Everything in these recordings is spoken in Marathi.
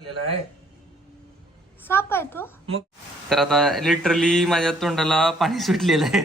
आहे. साप आहे तो. मग तर आता लिटरली माझ्या तोंडाला पाणी सुटलेलं आहे.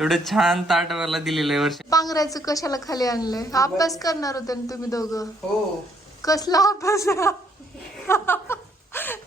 एवढं छान ताट मला दिलेलं आहे वर्ष. पांघरायचं कशाला खाली आणलंय? अभ्यास करणार होते ना तुम्ही दोघं. हो. कसला अभ्यास?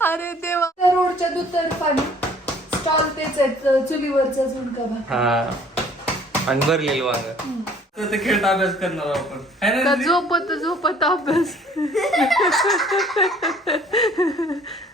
अरे देवा. त्या रोडच्या दुतर पाणी. स्टॉल तेच आहेत चुलीवरचा झुणका हा. आणि भरलेलं वांग. तर ते खेळता अभ्यास करणार आपण. है ना? झोपत झोपत अभ्यास.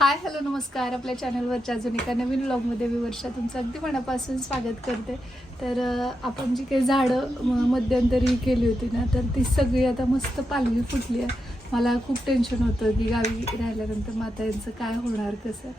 हाय हॅलो नमस्कार. आपल्या चॅनलवरच्या अजून एका नवीन व्लॉगमध्ये मी वर्षा तुमचं अगदी मनापासून स्वागत करते. तर आपण जी काही झाडं मध्यंतरी केली होती ना तर ती सगळी आता मस्त पालवी फुटली आहे. मला खूप टेन्शन होतं की गावी राहिल्यानंतर माता यांचं काय होणार कसं?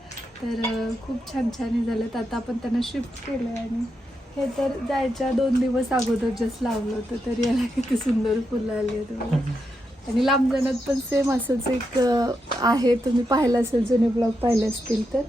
तर खूप छान छान झालं. तर आता आपण त्यांना शिफ्ट केलं आहे आणि हे तर जायच्या दोन दिवस अगोदर जस्ट लावलं होतं तर याला किती सुंदर फुलं आली आहेत मला आणि लांब जाण्यात पण सेम असंच एक आहे. तुम्ही पाहिलं असेल जुने ब्लॉग पाहिले असतील तर.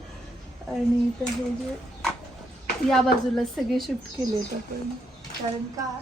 आणि तर हे जे या बाजूला सगळे शिफ्ट केले आहेत आपण. कारण का?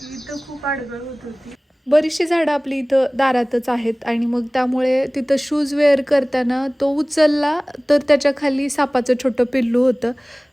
की इथं खूप अडगळ होत होती. बरीचशी झाडं आपली इथं दारातच आहेत. आणि मग त्यामुळे तिथं शूज वेअर करताना तो उचलला तर त्याच्याखाली सापाचं छोटं पिल्लू होतं.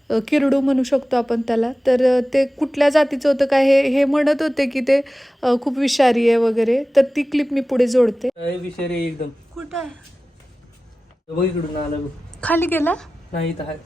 किरडू म्हणू शकतो आपण त्याला. तर ते कुठल्या जातीचं होतं काय हे हे म्हणत होते की ते खूप विषारी आहे वगैरे. तर ती क्लिप मी पुढे जोडते. काय विषय रे एकदम. कुठं आहे? बघ इकडून आलं बघ. खाली गेला? नाही इथं आहे.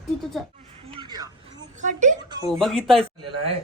हो बघ इथं आहे. झालेला आहे.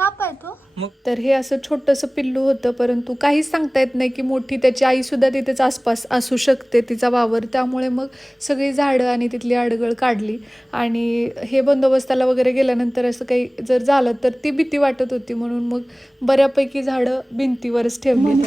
साप आहे तो. मग? तर हे असं छोटंसं पिल्लू होतं परंतु काहीच सांगता येत नाही की मोठी त्याची आईसुद्धा तिथेच आसपास असू शकते तिचा वावर. त्यामुळे मग सगळी झाडं आणि तिथली आडगळ काढली. आणि हे बंदोबस्ताला वगैरे गेल्यानंतर असं काही जर झालं तर ती भीती वाटत होती म्हणून मग बऱ्यापैकी झाडं भिंतीवरच ठेवली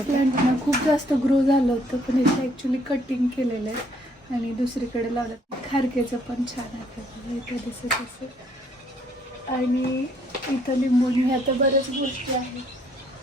खूप जास्त ग्रो झालं होतं पण याचं ॲक्च्युली कटिंग केलेलं आहे आणि दुसरीकडे लावलं. खारकेचं पण छान आहे इथे दिसत असं आणि इथं लिंबून ह्या तर बऱ्याच गोष्टी आहेत.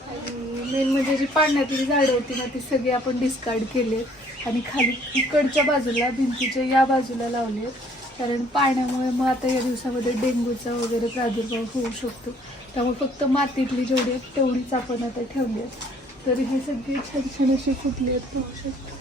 आणि मेन म्हणजे जी पाण्यातली झाडं होती ना ती सगळी आपण डिस्कार्ड केली आणि खाली इकडच्या बाजूला भिंतीच्या या बाजूला लावले आहेत. कारण पाण्यामुळे मग आता या दिवसामध्ये डेंग्यूचा वगैरे प्रादुर्भाव होऊ शकतो. त्यामुळे फक्त मातीतली जेवढी आहेत तेवढीच आपण आता ठेवली आहेत. तर हे सगळी छान छान अशी फुटली आहेत होऊ शकतो.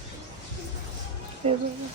ते बघा.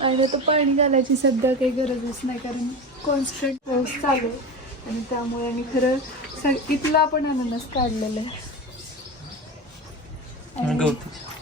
आणि आता पाणी घालायची सध्या काही गरजच नाही कारण कॉन्स्टंट पाऊस चालू आहे. आणि त्यामुळे आणि खरं सग इथला आपण अननस काढलेला आहे.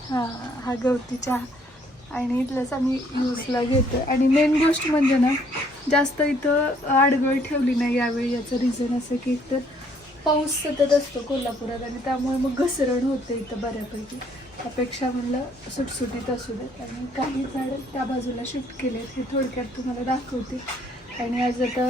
हा हा गवती चहा. आणि इथलंच आम्ही यूजला घेतो आणि मेन गोष्ट म्हणजे ना जास्त इथं आडगळ ठेवली नाही यावेळी. याचं रिझन असं की तर पाऊस सतत असतो कोल्हापुरात आणि त्यामुळे मग घसरण होते इथं बऱ्यापैकी. त्यापेक्षा म्हणलं सुटसुटीत असू देत. आणि काही झाडं त्या बाजूला शिफ्ट केलेत. हे थोडक्यात तुम्हाला दाखवते. आणि आज आता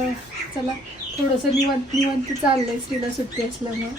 चला थोडंसं निवंत निवंत चाललं आहे स्त्रीला सुट्टी असल्यामुळं.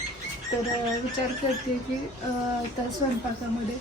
तर विचार करते की त्या स्वयंपाकामध्ये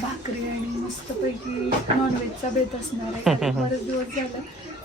भाकरी आणि मस्तपैकी नॉनव्हेजचा बेत असणार आहे. बरेच दिवस झाला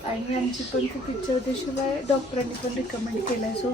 आणि आमची पण खूप इच्छा होती शिवाय डॉक्टरांनी पण रिकमेंड केलं आहे सो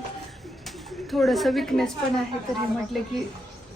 थोडंसं विकनेस पण आहे तर हे म्हटलं की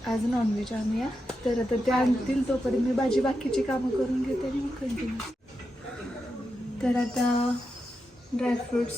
आज नॉनव्हेज आणूया. तर आता ते आणतील तोपर्यंत मी भाजी बाकीची कामं करून घेते आणि मग कंटिन्यू तर आता ड्रायफ्रुट्स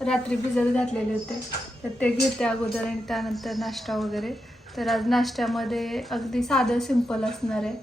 रात्री भिजत घातलेले होते. तर ते घेते अगोदर आणि त्यानंतर नाश्ता वगैरे. तर आज नाश्त्यामध्ये अगदी साधं सिंपल असणार आहे.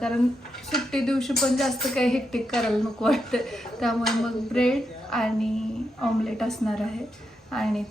कारण सुट्टी दिवशी पण जास्त काही हेक्टिक करायला नको वाटतं. त्यामुळे मग ब्रेड आणि ऑमलेट असणार आहे. आणि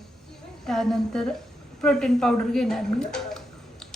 त्यानंतर प्रोटीन पावडर घेणार मी.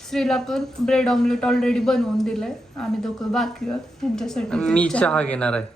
श्रीला पण ब्रेड ऑमलेट ऑलरेडी बनवून दिलंय. आम्ही दोघं बाकी आहोत. त्यांच्यासाठी मी चहा. घेणार आहे.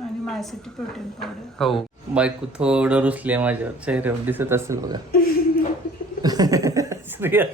आणि माझ्यासाठी प्रोटीन पावडर हो. बायको थोडं रुसली आहे माझ्या चेहऱ्यावर दिसत असेल बघा. श्रेया.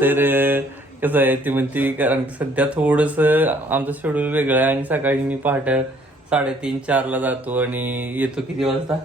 तर कसं आहे ती म्हणते कारण सध्या थोडस आमचं शेड्यूल वेगळं आहे आणि सकाळी मी पहाटे साडेतीन चारला जातो आणि येतो किती वाजता?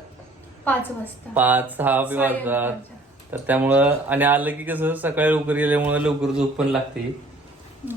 पाच वाजता. पाच सहा साडेअकराच्या. तर त्यामुळं आणि आलं की कसं सकाळी लवकर गेल्यामुळे लवकर झोप पण लागते.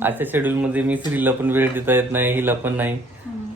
आजच्या शेड्यूल मध्ये मी स्त्रीला पण वेळ देता येत नाही हिला पण नाही.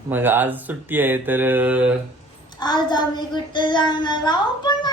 मग आज सुट्टी आहे तर आज आम्ही कुठे जाणार? आहोत पण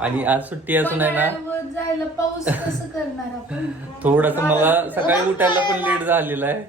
आणि आज सुट्टी असून आहे ना? पन्हाळ्यावर जायला पाऊस कसं करणार आपण? थोडस मला सकाळी उठायला पण लेट झालेला आहे.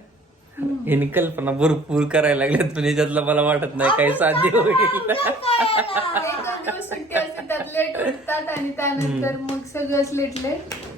यांनी कल्पना भरपूर करायला लागल्यात पण याच्यातलं मला वाटत नाही काही साध्य होईल.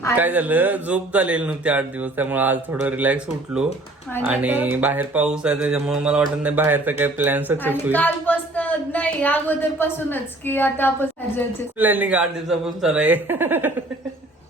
काय झालं? झोप झालेली नव्हती आठ दिवस त्यामुळे आज थोडं रिलॅक्स उठलो. आणि बाहेर पाऊस आहे त्याच्यामुळे मला वाटत नाही बाहेरचा काही प्लॅन सक्सेस होईल. नाही अगोदर पासूनच की आता आपण प्लॅनिंग आठ दिवसापासून चालू आहे.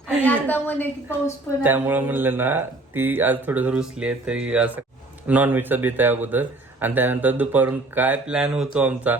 आणि आता म्हणे की पाऊस पण. त्यामुळे म्हणलं ना ती आज थोडस रुसली आहे तरी असं नॉनव्हेजचा बेत आहे अगोदर आणि त्यानंतर दुपारून काय प्लॅन होतो आमचा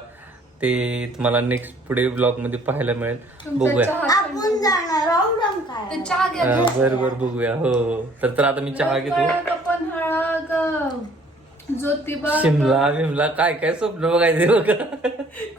ते तुम्हाला नेक्स्ट पुढे ब्लॉगमध्ये पाहायला मिळेल बघूया चहा आपण जाणार आहोत रंकाळा. तर चहा घ्या बरं बरं बघूया हो हो. तर तर आता मी चहा घेतो ज्योतिबा? शिमला बिमला काय काय स्वप्न बघायचे बघा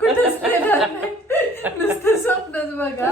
नाही. नुसतं स्वप्नच बघा.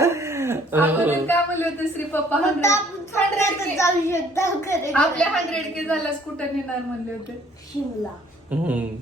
अगोदर काय म्हणले होते श्री पप्पा? जाऊ शकतो खरे आपल्या हंड्रेड के झाल्यास कुठं नेणार म्हणले होते? शिमला. हम्म.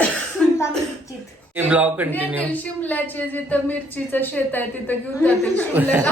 शिमला मिरचीत. हे ब्लॉग कंटिन्यू नेतील शिमल्याचे जिथं मिरचीचं शेत आहे तिथं घेऊन जातील शिमल्याला.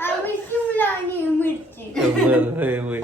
आम्ही शिमला आणि मिरची. बरं होय होय.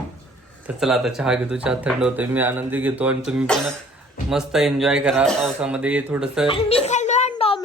तर चला आता चहा घेतो चहा थंड होतोय. मी आनंदी घेतो आणि तुम्ही पण मस्त एन्जॉय करा. पावसामध्ये थोडस मी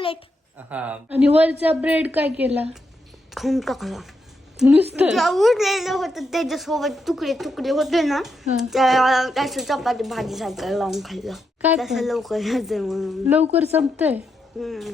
हा. आणि वरचा ब्रेड काय केला? खाऊन टाकला नुसतं? उरलेलं होतं त्याच्यासोबत तुकडे तुकडे होते ना हं. त्या त्याचं चपाती भाजी सारखं लावून खाल्लं. काय तसं लवकर येतं म्हणून. लवकर संपतंय? हम्म.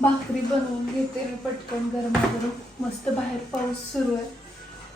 भाकरी बनवून घेते मी पटकन गरमागरम मस्त बाहेर पाऊस सुरू आहे.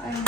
आणि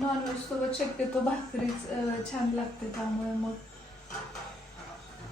नॉनव्हेज सोबत शक्यतो भाकरीच अं, छान लागते त्यामुळे मग.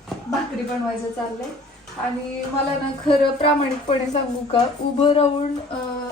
भाकरी बनवायचं चाललंय. आणि मला ना खरं प्रामाणिकपणे सांगू का उभं राहून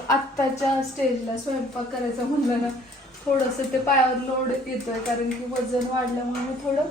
आत्ताच्या स्टेजला स्वयंपाक करायचं म्हणलं ना थोडंसं ते पायावर लोड येतोय. कारण की वजन वाढल्यामुळे थोडं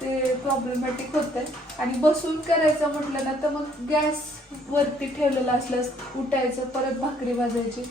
ते प्रॉब्लेमॅटिक होतंय. आणि बसून करायचं म्हटलं ना तर मग गॅस वरती ठेवलेला असल्यास उठायचं परत भाकरी भाजायची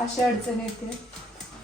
अशी अडचण येते.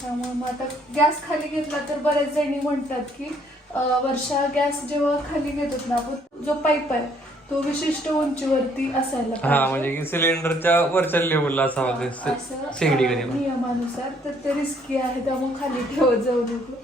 त्यामुळे मग आता गॅस खाली घेतला तर बऱ्याच जणी म्हणतात की वर्षा गॅस जेव्हा खाली घेतात ना आपण जो पाईप आहे तो विशिष्ट उंचीवरती असायला हा पाहिजे. म्हणजे सिलेंडरच्या वरच्या लेवलला असावा ते असं, शेगडी अं, कधी नियमानुसार तर ते रिस्की आहे त्यामुळे खाली ठेवत जाऊ नको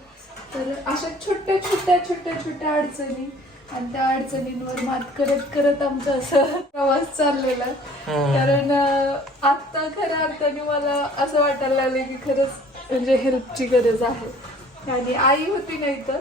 तर अशा छोट्या छोट्या छोट्या छोट्या अडचणी आणि त्या अडचणींवर मात करत करत आमचा असा प्रवास चाललेला. कारण अं, आत्ता खऱ्या अर्थाने मला असं वाटायला लागलं की खरंच म्हणजे हेल्पची गरज आहे आणि आई होती नाही तर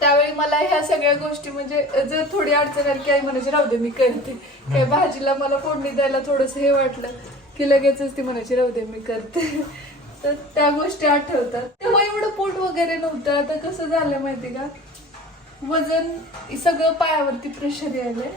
त्यावेळी मला ह्या सगळ्या गोष्टी म्हणजे जर थोडी अडचण आली की आई म्हणायची राहू दे मी करते. काही भाजीला मला फोडणी द्यायला थोडस हे वाटलं की लगेचच ती म्हणायची राहू दे मी करते. तर त्या गोष्टी आठवतात. तेव्हा एवढं पोट वगैरे नव्हतं. आता कसं झालं माहिती का? वजन सगळं पायावरती प्रेशर यायलंय.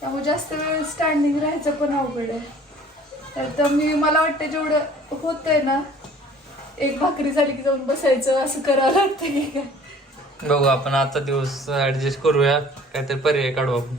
त्यामुळे जास्त वेळ स्टँडिंग राहायचं पण अवघड आहे. तर- तर मी मला वाटतं जेवढं होतंय ना एक भाकरी झाली की जाऊन बसायचं असं करावं लागतं की काय? बघू आपण आजचा दिवस ऍडजस्ट करूया काहीतरी पर्याय काढू आपण.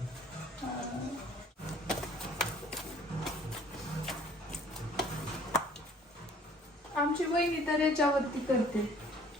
आमची वहिनी तर याच्यावरती करते.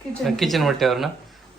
किचन किचन वाट्यावर ना?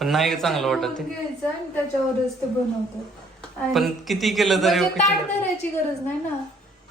पण नाही चांगलं वाटत ते? घ्यायचं आणि त्याच्यावरच ते बनवतात. आणि पण किती केलं तरी म्हणजे ताट किचन धरायची गरज नाही ना.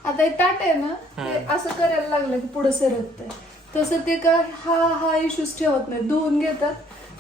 आता हे ताट आहे ना ते असं करायला लागलं की पुढे सरकतंय. तसं ते का हा हा इश्यूज ठेवत नाही. धुवून घेतात.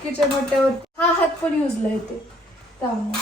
किचन वाट्यावर हा हात पण युजला येते त्यामुळे.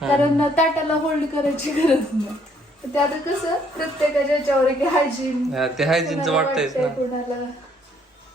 कारण ताटाला होल्ड करायची गरज नाही. तर ते आता कसं प्रत्येकाच्या याच्यावर की हायजीन ते हायजीनचं वाटतंयच ना. कोणाला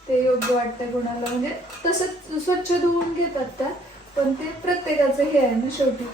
ते योग्य वाटतंय कोणाला. म्हणजे तसं स्वच्छ धुवून घेतात त्या पण ते प्रत्येकाचं हे आहे ना शेवटी.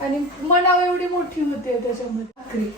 आणि मनाव एवढी मोठी होते त्याच्यामध्ये भाकरी.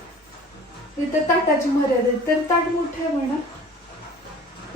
इथं ताटाची मर्यादा आहे. तर ताट मोठे आहे म्हणा.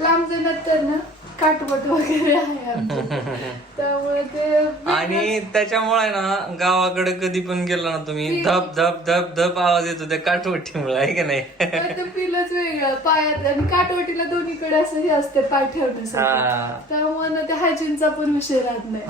लांब जणात तर ना काटवट वगैरे आहे आमचं. त्यामुळे ते आणि त्याच्यामुळे ना गावाकडे कधी पण गेला ना तुम्ही धप धप धप धप आवाज येतो त्या काठवटीमुळे आहे का नाही? तर ते फीलच वेगळं पायात आणि काटवटीला दोन्हीकडे असं हे असते पाय ठेवण्यासाठी हा. त्यामुळे ना त्या हायजीनचा पण विषय राहत नाही.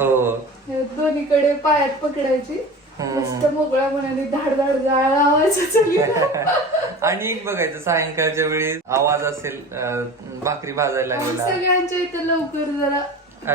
हे दोन्हीकडे पायात पकडायची. मस्त मोकळ्या मनाने धाड धाड जाळ चुलीला. आणि एक बघायचं सायंकाळच्या वेळी आवाज असेल अं, भाकरी भाजायला लागलेला. सगळ्यांच्या इथं लवकर जरा.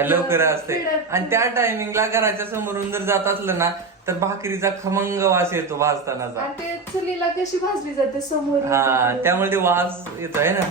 लवकर असते. आणि त्या टायमिंगला घराच्या समोरून जर जात असलं ना तर भाकरीचा खमंग वास येतो भाजतानाचा. आणि ते चुलीला कशी भाजली जाते समोर हा त्यामुळे ते वास येतो आहे ना.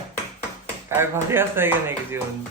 काय भारी असतंय का नाही की जेवण?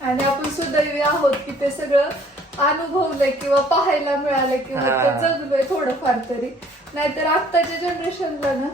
आणि आपण सुदैवी आहोत की ते सगळं अनुभवलंय किंवा पाहायला मिळालं किंवा. ते जगलोय थोडंफार तरी. नाहीतर आत्ताच्या जनरेशनला ना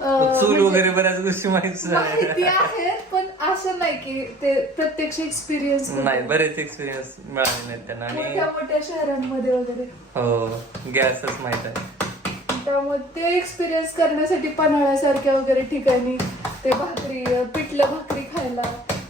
चूल म्हणजे वगैरे बऱ्याच गोष्टी माहिती आहे पण असं नाही की ते प्रत्यक्ष एक्सपिरियन्स नाही बरेच एक्सपिरियन्स मिळाले नाहीत त्यांना. मोठ्या मोठ्या शहरांमध्ये वगैरे. हो गॅसच माहीत आहे. त्यामुळे ते एक्सपिरियन्स करण्यासाठी पन्हाळ्यासारख्या वगैरे ठिकाणी ते भाकरी पिठलं भाकरी खायला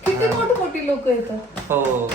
किती मोठी लोक येतात. हो.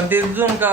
पण ते जुन का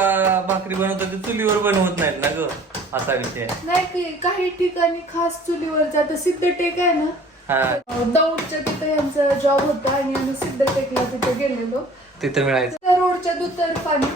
भाकरी बनवतात ते चुलीवर बनवत नाहीत ना ग असा विषय आहे. नाही की काही ठिकाणी खास चुलीवर जात सिद्ध टेक आहे ना हा दौडच्या तिथे यांचा जॉब होता आणि आम्ही सिद्ध टेकला तिथे गेलेलो तिथं मिळायचं त्या रोडच्या दुतर्फाने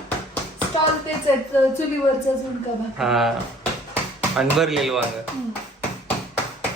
स्टॉल तेच आहेत अं, चुलीवरचा झुणका भाकर हा आणि भरलेलं वांग.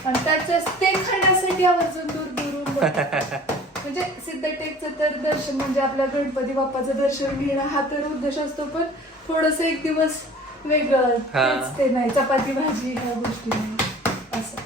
आणि त्याच्या ते खाण्यासाठी आवर्जून दूर दूरून. म्हणजे सिद्धटेकचं तर दर्शन म्हणजे आपल्या गणपती बाप्पाचं दर्शन घेणं हा तर उद्देश असतो पण थोडस एक दिवस वेगळं. हा. तेच ते नाही चपाती भाजी ह्या गोष्टी नाही. असं.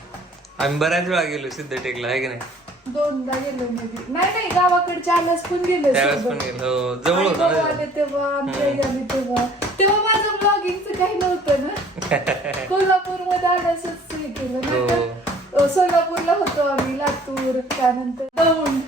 आम्ही बऱ्याच वेळा गेलो सिद्धटेकला आहे की नाही? दोनदा गेलो मी नाही नाही गावाकडच्या आल्यास पण गेले त्यावेळेस पण गेलो. हो, जवळ होतं आई ना आले तेव्हा आमच्या आई आली तेव्हा. तेव्हा माझं ब्लॉगिंगचं काही नव्हतं ना. कोल्हापूरमध्ये आल्यासच हे. केलं अ, सोलापूरला होतो आम्ही लातूर त्यानंतर दौंड.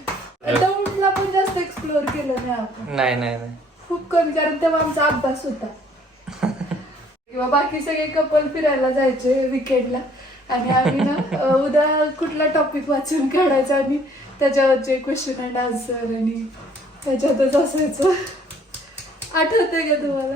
दौंडला पण जास्त एक्सप्लोअर केलं नाही आपण. नाही नाही नाही. खूप कमी कारण तेव्हा आमचा अभ्यास होता. किंवा बाकी सगळे कपल फिरायला जायचे विकेंडला आणि आम्ही ना उद्या कुठला टॉपिक वाचून काढायचा आणि त्याच्यावरचे क्वेश्चन अँड आन्सर आणि त्याच्यातच असायचं. आठवतंय का तुम्हाला?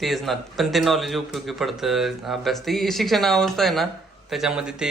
तेच ना. पण ते नॉलेज उपयोगी पडतं. अभ्यास. ती शिक्षण अवस्था आहे ना त्याच्यामध्ये ते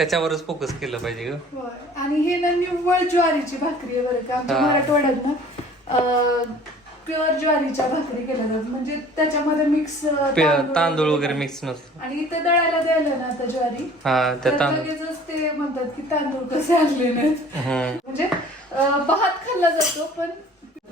त्याच्यावरच फोकस केलं पाहिजे ग. आणि हे ना निव्वळ ज्वारीची भाकरी आहे बरं का. आमच्या हा. मराठवाड्यात ना प्युअर ज्वारीच्या भाकरी केल्या जातात म्हणजे त्याच्यामध्ये मिक्स पे- तांदूळ वगैरे मिक्स नसतो. आणि इथं दळायला द्यायला ना आता ज्वारी. हा त्या तर तांदूळ. लगेचच ते म्हणतात की तांदूळ कसे आणले नाहीत. हम्म. म्हणजे अं, भात खाल्ला जातो पण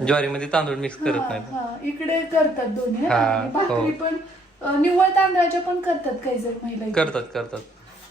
ज्वारीमध्ये तांदूळ मिक्स करत हा, नाहीत. हा, इकडे करतात दोन्ही हा, आणि भाकरी हो. पण अं, निव्वळ तांदळाच्या पण करतात काही जर महिला. करतात करतात.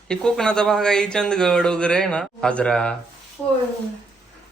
हे कोकणाचा भाग आहे चंदगड वगैरे आहे ना आजरा. होय होय.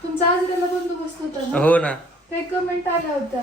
तुमचा आजऱ्याला बंदोबस्त होता ना? हो ना. काही कमेंट आल्या होत्या.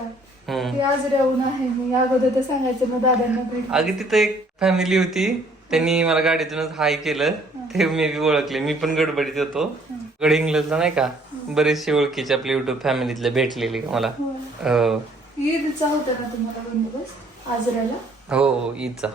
हम्म. की आज राहून आहे मी. अगोदर तर सांगायचं ना दादांना भेट. अगं तिथं एक फॅमिली होती. त्यांनी मला गाडीतूनच हाय केलं. ते मी बी ओळखले. मी पण गडबडीत होतो. गड इंग्लजला नाही का? बरेचसे ओळखीचे आपले युट्यूब फॅमिलीतले भेटलेले मला. हो. ईदचा होता ना तुम्हाला बंदोबस्त आजऱ्याला? हो ईदचा.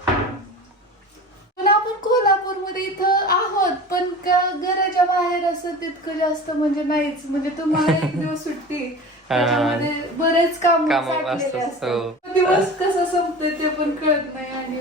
पण आपण कोल्हापूरमध्ये इथं आहोत. पण का- घराच्या बाहेर असं तितकं जास्त म्हणजे नाहीच. म्हणजे तुम्हाला एक दिवस सुट्टी त्याच्यामध्ये बरेच काम कामं साठलेले असतात, असतात. हो. तो दिवस कसा संपतोय ते पण कळत नाही आणि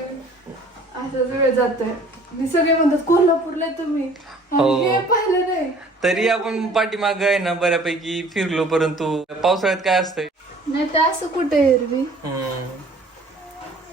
असंच वेळ जातोय. आणि सगळे म्हणतात कोल्हापूरला तुम्ही. आणि हो. हे पाहिलं नाही. तरी आपण पाठीमाग आहे ना बऱ्यापैकी फिरलो परंतु पावसाळ्यात काय असतंय? नाही तर असं कुठे एरवी? हम्म.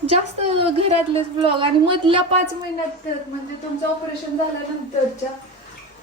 जास्त घरातलेच ब्लॉग आणि मधल्या पाच महिन्यात तर म्हणजे तुमचं ऑपरेशन झाल्यानंतरच्या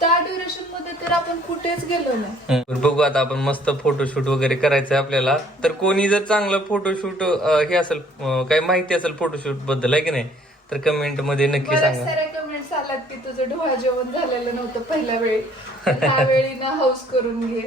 त्या ड्युरेशनमध्ये तर आपण कुठेच गेलो नाही. बघू आता आपण मस्त फोटोशूट वगैरे करायचंय आपल्याला. तर कोणी जर चांगलं फोटोशूट हे असेल अं, काही माहिती असेल फोटोशूटबद्दल आहे की नाही? तर कमेंटमध्ये नक्की बऱ्याच सांगा. साऱ्या कमेंट्स आल्यात की तुझं डोळा जेवण झालेलं नव्हतं पहिल्या वेळी. त्यावेळी ना हाऊस करून घे.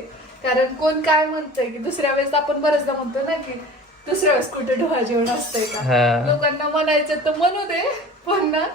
कारण कोण काय म्हणतंय की दुसऱ्या वेळेस आपण बरेचदा म्हणतो ना की दुसऱ्या वेळेस कुठे डोळा जेवण असतंय का हा. लोकांना म्हणायचं तर म्हणू दे पण ना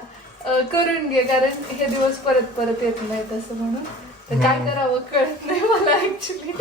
अं, करून घे कारण हे दिवस परत परत येत नाहीत असं म्हणून तर काय करावं कळत नाही मला ऍक्च्युली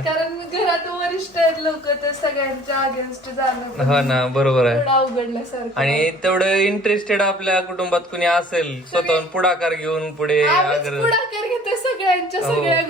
कारण मी घरात वरिष्ठ आहेत लोक तर सगळ्यांच्या अगेन्स्ट जाणं हो ना बरोबर आहे. अवघडल्यासारखं. आणि तेवढं इंटरेस्टेड आपल्या कुटुंबात कुणी असेल स्वतःहून पुढाकार घेऊन पुढे पुढाकार घेतो सगळ्यांच्या हो. सगळ्या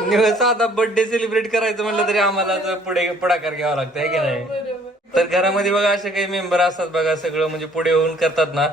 निव्वळ साधा बर्थडे सेलिब्रेट करायचं म्हटलं तरी आम्हाला पुढे पुढाकार घ्यावा लागतं आहे की नाही? बरोबर. तर घरामध्ये बघा असे काही मेंबर असतात बघा सगळं म्हणजे पुढे येऊन करतात ना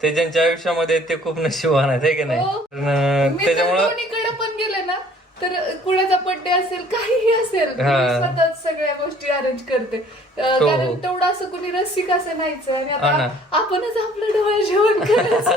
ते ज्यांच्या आयुष्यामध्ये ते खूप नशिबान आहेत आहे की नाही हो. मी त्याच्यामुळं दोन्हीकडे पण गेले ना तर कुणाचा बर्थडे असेल काहीही असेल हा. स्वतःच सगळ्या गोष्टी अरेंज करते अं, हो, कारण हो. तेवढं असं कुणी रसिक असं नाहीच आणि हा ना. आता आपणच आपलं डोळे जेवण करायचं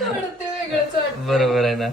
थोडं ते वेगळंच वाटतं बरोबर आहे ना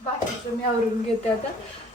बाकीचं मी आवरून घेते आता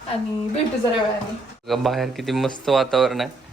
आणि भेटू जरा वेळाने बघा, बाहेर किती मस्त वातावरण आहे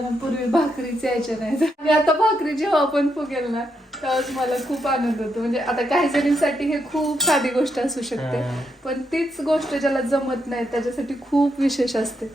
ना पूर्वी भाकरीच यायच्या नाही आणि आता भाकरी जेव्हा आपण फुगेल ना तेव्हाच मला खूप आनंद होतो. म्हणजे आता काही जणींसाठी हे खूप साधी गोष्ट असू शकते. पण तीच गोष्ट ज्याला जमत नाही त्याच्यासाठी खूप विशेष असते.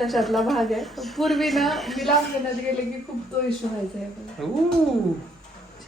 तशातला भाग आहे. पूर्वी ना मी लहानपणात गेले की खूप तो इश्यू व्हायचा आहे मला.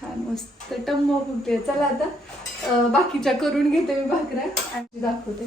छान मस्त टम्म फुगते. चला आता अं, बाकीच्या करून घेते मी भाकऱ्या. आणि दाखवते.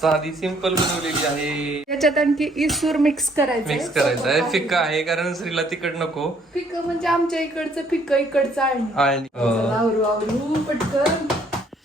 साधी सिंपल बनवलेली आहे. याच्यात आणखी इसूर मिक्स करायचं मिक्स करायचं आहे फिक्का आहे. कारण श्रीला तिखट नको. फिक्क म्हणजे आमच्या इकडचं फिक्क इकडचं आहे आणि चला, आवरू आवरू पटकन.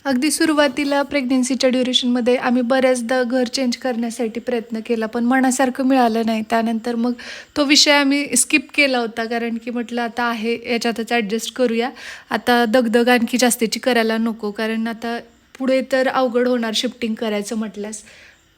अगदी सुरुवातीला प्रेग्नेन्सीच्या ड्युरेशनमध्ये आम्ही बऱ्याचदा घर चेंज करण्यासाठी प्रयत्न केला पण मनासारखं मिळालं नाही. त्यानंतर मग तो विषय आम्ही स्किप केला होता कारण की म्हटलं आता आहे याच्यातच ॲडजस्ट करूया. आता दगदग आणखी जास्तीची करायला नको कारण आता पुढे तर अवघड होणार शिफ्टिंग करायचं म्हटल्यास.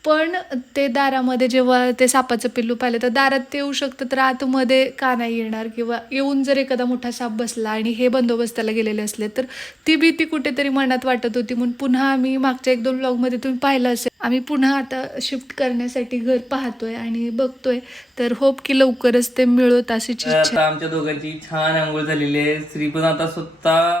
पण ते दारामध्ये जेव्हा ते सापाचं पिल्लू पाहिलं तर दारात ते येऊ शकतं तर आतमध्ये का नाही येणार? किंवा येऊन जर एखादा मोठा साप बसला आणि हे बंदोबस्ताला गेलेले असले तर ती भीती कुठेतरी मनात वाटत होती. म्हणून पुन्हा आम्ही मागच्या एक दोन ब्लॉगमध्ये तुम्ही पाहिलं असेल. आम्ही पुन्हा आता शिफ्ट करण्यासाठी घर पाहतोय आणि बघतोय. तर होप की लवकरच ते मिळत अशी इच्छा आमच्या दोघांची छान आंघोळ झालेली आहे. श्री पण आता स्वतः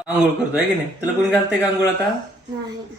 आंघोळ करतोय की नाही? तुला कोणी घालतंय का आंघोळ आता?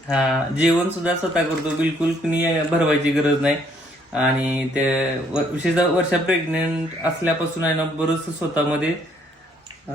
हा जेवण सुद्धा स्वतः करतो. बिलकुल कुणी भरवायची गरज नाही. आणि ते विशेषतः वर्षा प्रेग्नेंट असल्यापासून आहे ना बरंच स्वतःमध्ये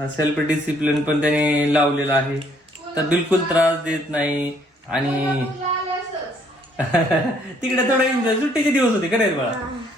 सेल्फ डिसिप्लिन पण त्याने लावलेलं आहे. तर बिलकुल त्रास देत नाही. आणि तिकडे थोडं एन्जॉय सुट्टीचे दिवस होते कडे बाळा?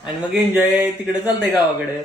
आणि मग एन्जॉय तिकडे चालतंय गावाकडे.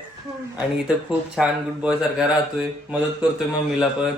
आणि इथं खूप छान गुड बॉय सारखा राहतोय. मदत करतोय मम्मीला पण.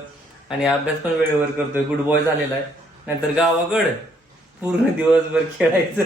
आणि अभ्यास पण वेळेवर करतोय. गुड बॉय झालेला आहे. नाहीतर गावाकड पूर्ण दिवसभर खेळायचं.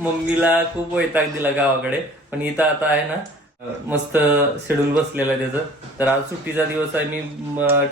मम्मीला खूप वैताग दिला गावाकडे. पण इथं आता आहे ना मस्त शेड्यूल बसलेलं आहे त्याचं. तर आज सुट्टीचा दिवस आहे मी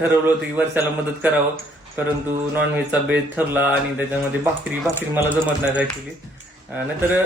ठरवलं होतं की वर्षाला मदत करावं. परंतु नॉनव्हेजचा बेत ठरला आणि त्याच्यामध्ये भाकरी भाकरी मला जमत नाही ऍक्च्युली नाहीतर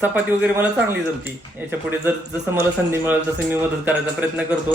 चपाती वगैरे मला चांगली जमती. याच्यापुढे जर जसं मला संधी मिळेल तसं मी मदत करायचा प्रयत्न करतो.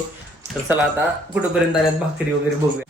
तर चला आता कुठंपर्यंत आल्यात भाकरी वगैरे बघूया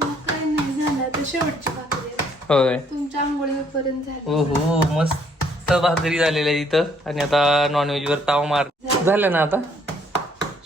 मग काय नाही झालं आता शेवटची भाकरी. होय. तुमच्या आंघोळीपर्यंत झालं. हो हो मस्त भाकरी झालेल्या आहे इथं. आणि आता नॉनव्हेज वर ताव मार झालं ना आता?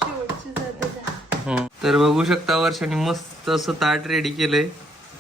शेवटची जातं झालं. हम्म. तर बघू शकता वर्षाने मस्त असं ताट रेडी केलंय.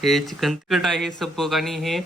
हे चिकन तिखट आहे सपक आणि हे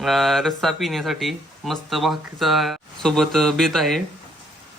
अं, रस्सा पिण्यासाठी मस्त भाकरीचा सोबत बेत आहे.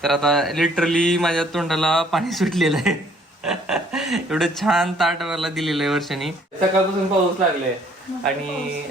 तर आता लिटरली माझ्या तोंडाला पाणी सुटलेलं आहे. एवढं छान ताट मला दिलेलं आहे वर्षाने. सकाळपासून पाऊस लागलाय. आणि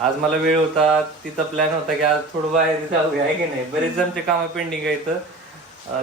आज मला वेळ होता तिचा प्लॅन होता की आज थोडं बाहेर जाऊया आहे की नाही? बरेच आमचे काम पेंडिंग आहेत.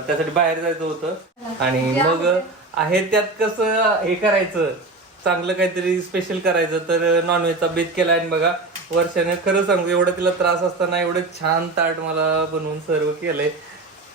त्यासाठी बाहेर जायचं होतं. आणि मग आहे त्यात कसं हे करायचं. चांगलं काहीतरी स्पेशल करायचं. तर नॉनव्हेजचा बेत केला आणि बघा वर्षाने खरं सांगू एवढं तिला त्रास असताना एवढं छान ताट मला बनवून सर्व केलंय.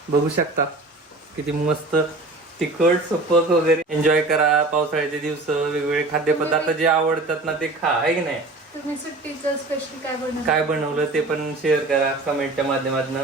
बघू शकता किती मस्त तिखट सपक वगैरे एन्जॉय करा पावसाळ्याचे दिवस वेगवेगळे खाद्यपदार्थ जे आवडतात ना ते खा आहे की नाही? तुम्ही सुट्टीचं स्पेशल काय बनवलं? काय बनवलं ते पण शेअर करा कमेंटच्या माध्यमातून.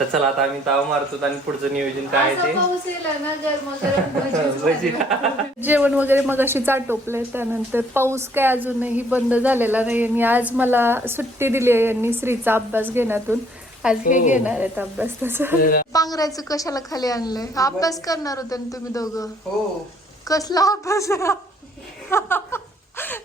तर चला आता आम्ही ताव मारतो आणि पुढचं नियोजन काय आहे ते. जेवण वगैरे मग अशी आटोपलंय त्यानंतर पाऊस काय अजूनही बंद झालेला नाही आणि आज मला सुट्टी दिली आहे यांनी श्रीचा अभ्यास घेण्यातून. आज हे हो. घेणार आहेत अभ्यास तसं तर- पांघरायचं कशाला खाली आणलंय? अभ्यास करणार होते ना तुम्ही दोघं. हो. कसला अभ्यास?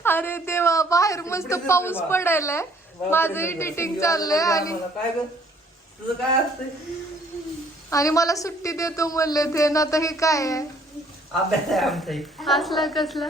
अरे देवा बाहेर मस्त पाऊस पडायलाय. माझं एडिटिंग चाललंय आणि काय ग? तुझं काय असतंय? आणि मला सुट्टी देतो म्हणले ते ना आता हे काय आहे? अभ्यास आहे आमचा एक. असला कसला.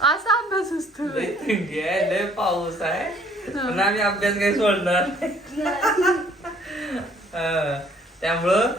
असा अभ्यास असतो. पाऊस आहे. पण आम्ही अभ्यास काही सोडणार. हा. त्यामुळं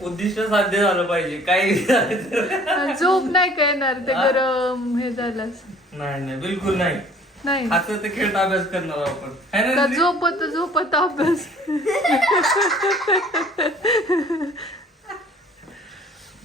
उद्दिष्ट साध्य झालं पाहिजे. काही झालं तर झोप नाही का येणार? ते गरम हे झालं नाही नाही. बिलकुल नाही. नाही. आता ते खेळत अभ्यास करणार आपण. है ना का श्री? झोपत झोपत अभ्यास?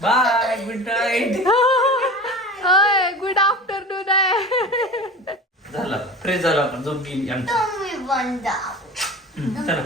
Bye. Good night. Good afternoon आहे. झाला. फ्रेश झाला आपण. झोप गेली आमची. तुम्ही बंद हम्म, चला.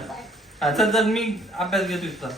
हा, चल चल मी अभ्यास घेतो तुझा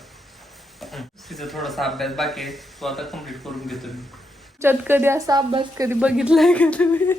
तिचा थोडासा अभ्यास बाकी आहे. तो आता कंप्लीट करून घेतो मी. त्यात कधी असा अभ्यास कधी बघितलाय का तुम्ही?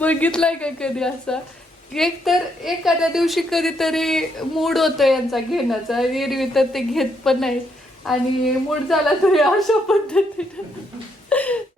बघितलाय का कधी असा? एक तर एखाद्या दिवशी कधीतरी मूड होतो यांचा घेण्याचा. एरवी तर ते घेत पण नाही आणि मूड झाला तरी अशा पद्धतीने.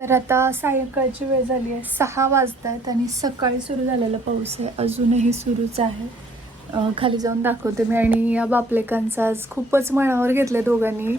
तर आता सायंकाळची वेळ झाली आहे. सहा वाजत आहेत आणि सकाळी सुरू झालेला पाऊस आहे. अजूनही सुरूच आहे. खाली जाऊन दाखवते मी. आणि या बापलेकांचा आज खूपच मनावर घेतलं दोघांनी.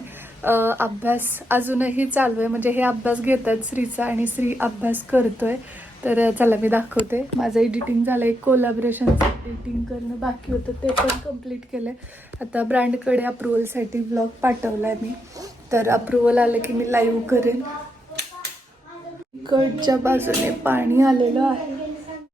अभ्यास अजूनही चालू आहे. म्हणजे हे अभ्यास घेतात श्रीचा आणि श्री अभ्यास करतोय. तर चला मी दाखवते. माझं एडिटिंग झालं एक कोलॅबरेशनचं एडिटिंग करणं बाकी होतं. ते पण कंप्लीट केलं आता ब्रँडकडे अप्रुव्हलसाठी ब्लॉग पाठवला आहे मी. तर अप्रुव्हल आलं की मी लाईव्ह करेन. कडच्या बाजूने पाणी आलेलं आहे.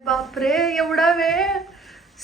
बापरे एवढा वेळ?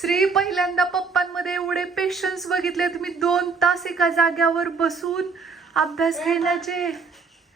श्री पहिल्यांदा पप्पांमध्ये एवढे पेशन्स बघितले तुम्ही दोन तास एका जाग्यावर बसून अभ्यास घेण्याचे.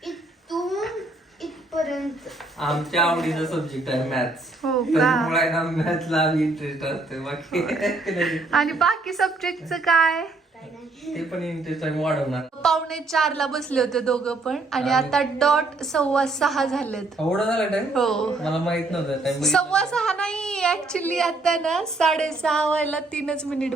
इथून इथपर्यंत. आमच्या आवडीचा सब्जेक्ट आहे मॅथ्स हो का? मॅथ्सला इंटरेस्ट असते बाकी. आणि बाकी सब्जेक्टचं काय? ते पण इंटरेस्ट आम्ही वाढवणार. पावणे चार ला बसले होते दोघं पण आणि आता डॉट सव्वा सहा झालेत. एवढा झाला टाइम हो. मला माहीत नव्हतं टाइम सव्वा सहा नाही ऍक्च्युली आता ना साडेसहा व्हायला तीनच मिनिट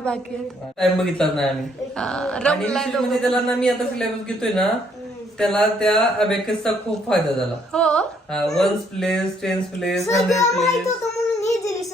बाकी आहेत. टाइम बघितलाच नाही आम्ही. हा, आणि रमलाय विशेष म्हणजे त्याला ना मी आता सिलेबस घेतोय ना त्याला त्या अबेकसचा खूप फायदा झाला. हो. Ones place tens place hundred place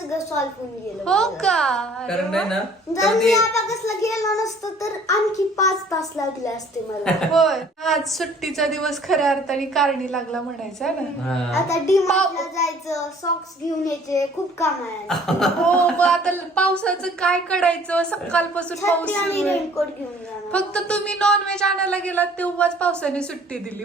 सगळं सॉल्व्ह होऊन गेलं हो. का? कारण नाही ना जर तर मी ते अभ्यासला गेलो नसतो तर आणखी पाच तास लागले असते मला. होय. आज सुट्टीचा दिवस खऱ्या अर्थाने कारणी लागला म्हणायचा ना? हा. आता डीमार्टला जायचं सॉक्स घेऊन यायचे खूप काम आहे हो मग आता पावसाचं काय करायचं? सकाळपासून पाऊस छत्री आणि सुरू आहे. रेनकोट घेऊन जाणार. फक्त तुम्ही नॉनव्हेज आणायला गेलात तेव्हाच पावसाने सुट्टी दिली.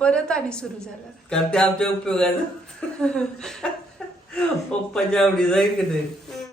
परत आणि सुरू झालं. कारण ते आमच्या उपयोगाचं. पप्पाच्या आवडीचं आहे की नाही?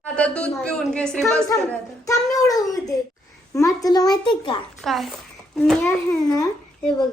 आता दूध पिऊन केसरी थांब बस थांब. करा आता. थांब दे. मग तुला माहितीये का? काय? मी आहे ना हे बघ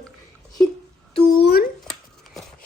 हिथून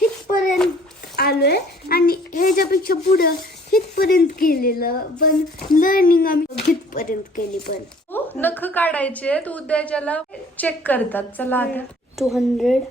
हितपर्यंत आलोय आणि ह्याच्यापेक्षा पुढं हितपर्यंत केलेलं पण लर्निंग आम्ही हितपर्यंत केली पण. हो, नख काढायचे उद्याच्याला चेक करतात. चला आता. Two hundred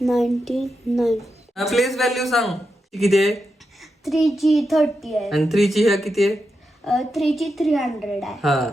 ninety nine place value सांग. ती किती आहे? थ्री जी थर्टी आहे. आणि थ्री ची ह्या किती आहे? थ्री जी थ्री हंड्रेड आहे. हा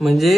म्हणजे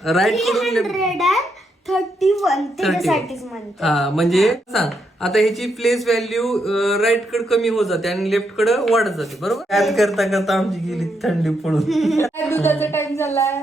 राईट थ्री हंड्रेड आहे थर्टी वन त्याच्यासाठीच म्हणते. हा म्हणजे सांग आता ह्याची प्लेस व्हॅल्यू राईट कड कमी होत जाते आणि लेफ्ट कड वाढत जाते बरोबर? त्यात करता करता आमची गेली थंडी पडून. काय दुधाचा टाइम झालाय?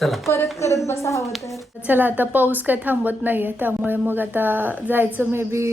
चला. परत करत बसा हवं तर. चला आता पाऊस काय थांबत नाहीये त्यामुळे मग आता जायचं मे बी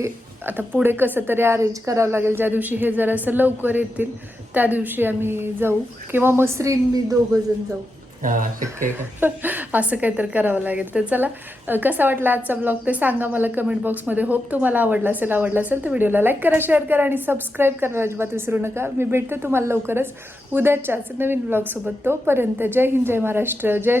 आता पुढे कसं तरी अरेंज करावं लागेल ज्या दिवशी हे जरासं लवकर येतील त्या दिवशी आम्ही जाऊ. किंवा मग श्रीन मी दोघं जण जाऊ. हा असं काहीतरी करावं लागेल. तर चला कसा वाटला आजचा ब्लॉग ते सांगा मला कमेंट बॉक्समध्ये होप तुम्हाला आवडला असेल आवडला असेल तर व्हिडिओला लाईक करा शेअर करा आणि सबस्क्राईब करायला अजिबात विसरू नका. मी भेटते तुम्हाला लवकरच उद्याच्याच नवीन ब्लॉग सोबत. तोपर्यंत जय हिंद जय महाराष्ट्र जय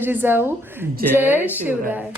जिजाऊ जय. शिवराय.